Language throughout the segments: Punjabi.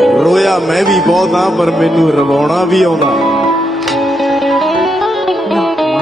ਰੋਇਆ ਮੈਂ ਵੀ ਬਹੁਤ ਆ, ਪਰ ਮੈਨੂੰ ਰਵਾਉਣਾ ਵੀ ਆਉਂਦਾ।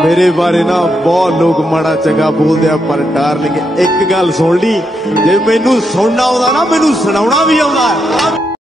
ਮੇਰੇ ਬਾਰੇ ਨਾ ਬਹੁਤ ਲੋਕ ਮਾੜਾ ਚੰਗਾ ਬੋਲਦੇ ਆ, ਪਰ ਡਾਰਲਿੰਗ ਇੱਕ ਗੱਲ ਸੁਣ ਲਈ, ਜੇ ਮੈਨੂੰ ਸੁਣਨਾ ਆਉਂਦਾ ਨਾ, ਮੈਨੂੰ ਸੁਣਾਉਣਾ ਵੀ ਆਉਂਦਾ।